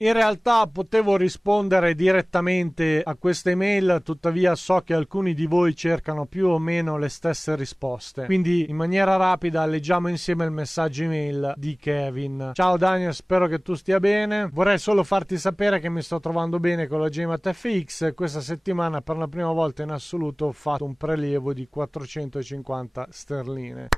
In realtà potevo rispondere direttamente a queste email, tuttavia so che alcuni di voi cercano più o meno le stesse risposte. Quindi in maniera rapida leggiamo insieme il messaggio email di Kevin. Ciao Daniel, spero che tu stia bene. Vorrei solo farti sapere che mi sto trovando bene con la GMAT FX. Questa settimana per la prima volta in assoluto ho fatto un prelievo di 450 sterline.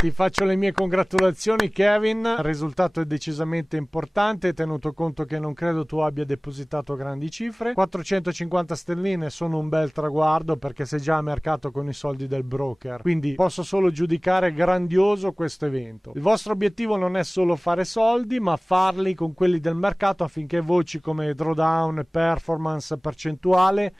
Ti faccio le mie congratulazioni Kevin, il risultato è decisamente importante tenuto conto che non credo tu abbia depositato grandi cifre. 450 sterline sono un bel traguardo perché sei già a mercato con i soldi del broker, quindi posso solo giudicare grandioso questo evento. Il vostro obiettivo non è solo fare soldi ma farli con quelli del mercato affinché voci come drawdown, performance, percentuale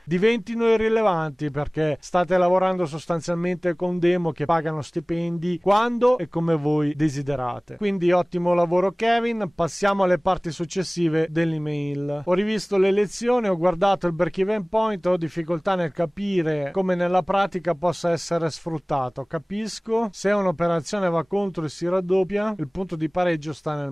diventino irrilevanti perché state lavorando sostanzialmente con demo che pagano stipendi quando quando e come voi desiderate. Quindi ottimo lavoro Kevin, passiamo alle parti successive dell'email. Ho rivisto le lezioni, ho guardato il break-even point, ho difficoltà nel capire come nella pratica possa essere sfruttato. Capisco, se un'operazione va contro e si raddoppia, il punto di pareggio sta nel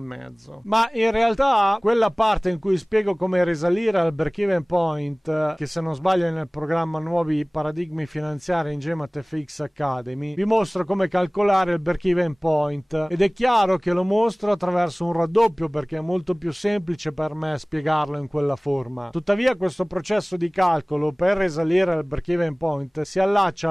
mezzo. Ma in realtà quella parte in cui spiego come risalire al break-even point, che se non sbaglio è nel programma Nuovi paradigmi finanziari in Gemat FX Academy, vi mostro come calcolare il break-even point ed è chiaro che lo mostro attraverso un raddoppio perché è molto più semplice per me spiegarlo in quella forma. Tuttavia questo processo di calcolo per risalire al break-even point si allaccia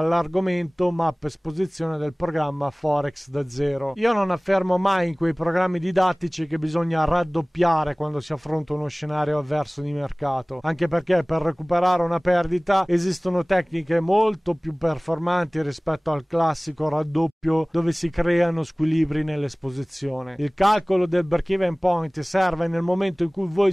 all'argomento map esposizione del programma Forex da zero. Io non affermo mai in quei programmi didattici che bisogna raddoppiare quando si affronta uno scenario avverso di mercato, anche perché per recuperare una perdita esistono tecniche molto più performanti rispetto al classico raddoppio dove si creano squilibri nell'esposizione. Il calcolo del break-even point serve nel momento in cui voi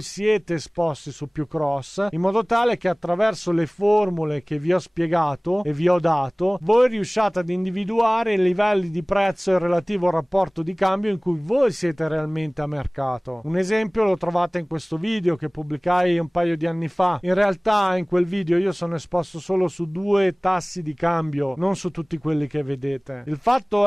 siete esposti su più cross, in modo tale che attraverso le formule che vi ho spiegato e vi ho dato, voi riusciate ad individuare i livelli di prezzo e il relativo rapporto di cambio in cui voi siete realmente a mercato. Un esempio lo trovate in questo video che pubblicai un paio di anni fa. In realtà in quel video io sono esposto solo su due tassi di cambio, non su tutti quelli che vedete. Il fatto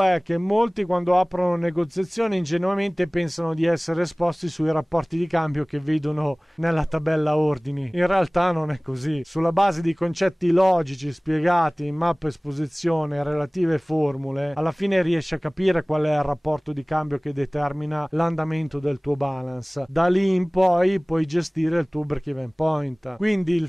è che molti quando aprono negoziazioni ingenuamente pensano di essere esposti sui rapporti di cambio che vedono nella tabella ordini. In realtà non è così. Sulla base di concetti logici spiegati in mappa esposizione e relative formule, alla fine riesci a capire qual è il rapporto di cambio che determina l'andamento del tuo balance. Da lì in poi puoi gestire il tuo break-even point. Quindi il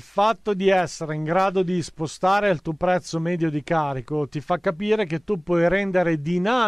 fatto di essere in grado di spostare il tuo prezzo medio di carico ti fa capire che tu puoi rendere dinamico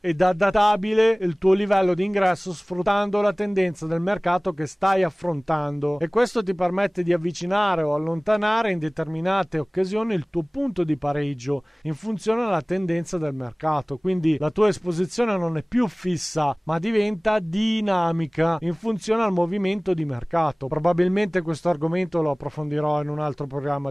ed adattabile il tuo livello di ingresso sfruttando la tendenza del mercato che stai affrontando e questo ti permette di avvicinare o allontanare in determinate occasioni il tuo punto di pareggio in funzione alla tendenza del mercato. Quindi la tua esposizione non è più fissa, ma diventa dinamica in funzione al movimento di mercato. Probabilmente questo argomento lo approfondirò in un altro programma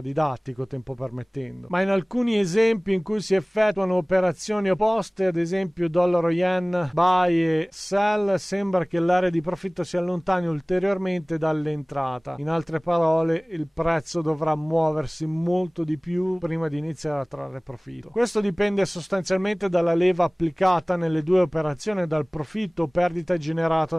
didattico, tempo permettendo. Ma in alcuni esempi in cui si effettuano operazioni opposte, ad esempio dollaro yen buy e sell, sembra che l'area di profitto si allontani ulteriormente dall'entrata. In altre parole, il prezzo dovrà muoversi molto di più prima di iniziare a trarre profitto. Questo dipende sostanzialmente dalla leva applicata nelle due operazioni dal profitto o perdita generato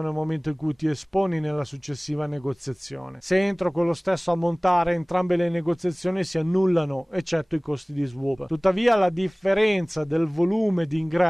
nel momento in cui ti esponi nella successiva negoziazione. Se entro con lo stesso ammontare, entrambe le negoziazioni si annullano, eccetto i costi di swap. Tuttavia, la differenza del volume di ingresso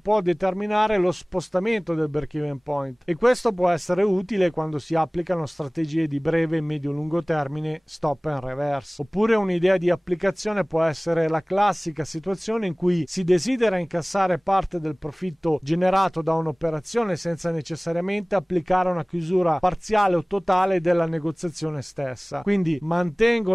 può determinare lo spostamento del break-even point e questo può essere utile quando si applicano strategie di breve e medio-lungo termine stop and reverse. Oppure un'idea di applicazione può essere la classica situazione in cui si desidera incassare parte del profitto generato da un'operazione senza necessariamente applicare una chiusura parziale o totale della negoziazione stessa. Quindi mantengo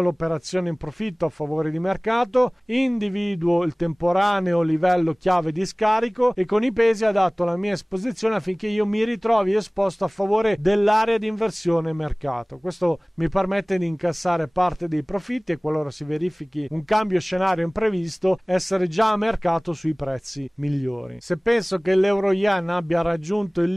l'operazione in profitto a favore di mercato, individuo il temporaneo livello chiave di scarico e con i pesi adatto la mia esposizione affinché io mi ritrovi esposto a favore dell'area di inversione mercato. Questo mi permette di incassare parte dei profitti e qualora si verifichi un cambio scenario imprevisto essere già a mercato sui prezzi migliori. Se penso che l'euro yen abbia raggiunto il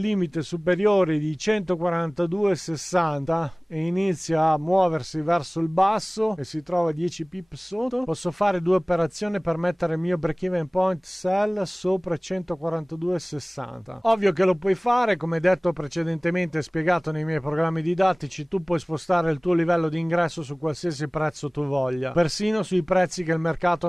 limite superiore di 142,60 e inizia a muoversi verso il basso e si trova 10 pip sotto, posso fare due operazioni per mettere il mio break even point sell sopra 142,60. Ovvio che lo puoi fare, come detto precedentemente spiegato nei miei programmi didattici, tu puoi spostare il tuo livello di ingresso su qualsiasi prezzo tu voglia, persino sui prezzi che il mercato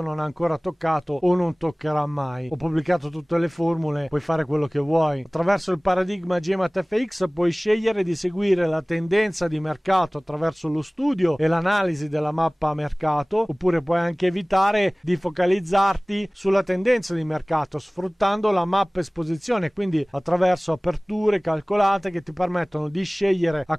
non ha ancora toccato o non toccherà mai. Ho pubblicato tutte le formule, puoi fare quello che vuoi. Attraverso il paradigma GMAT FX puoi scegliere di seguire la tendenza di mercato attraverso lo studio e l'analisi della mappa mercato, oppure puoi anche evitare di focalizzarti sulla tendenza di mercato sfruttando la mappa esposizione, quindi attraverso aperture calcolate che ti permettono di scegliere a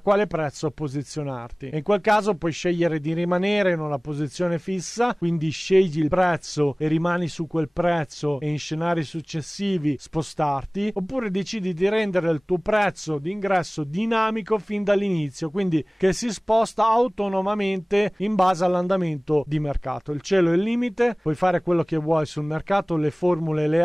quale prezzo posizionarti. E in quel caso puoi scegliere di rimanere in una posizione fissa, quindi scegli il prezzo e rimani su quel prezzo e in scenari successivi spostarti, oppure decidi di rendere il tuo prezzo di ingresso dinamico fin dall'inizio, quindi che si sposta autonomamente in base all'andamento di mercato. Il cielo è il limite, puoi fare quello che vuoi sul mercato, le formule le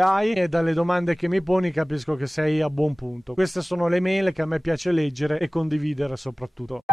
hai e dalle domande che mi poni capisco che sei a buon punto. Queste sono le mail che a me piace leggere e condividere soprattutto.